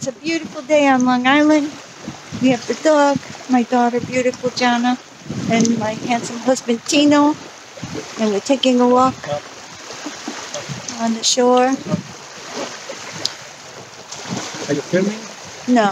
It's a beautiful day on Long Island. We have the dog, my daughter, beautiful Jana, and my handsome husband Tino. And we're taking a walk on the shore. Are you filming? No,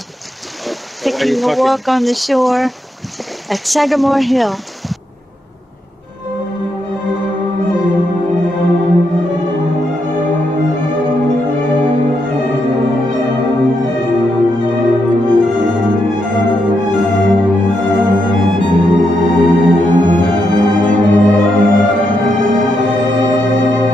taking a walk on the shore at Sagamore Hill.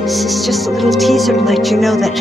This is just a little teaser to let you know that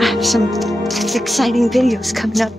I have some exciting videos coming up.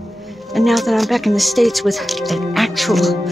And now that I'm back in the States with an actual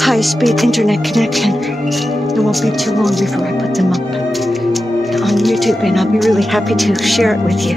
high speed internet connection, it won't be too long before I put them up on YouTube, and I'll be really happy to share it with you.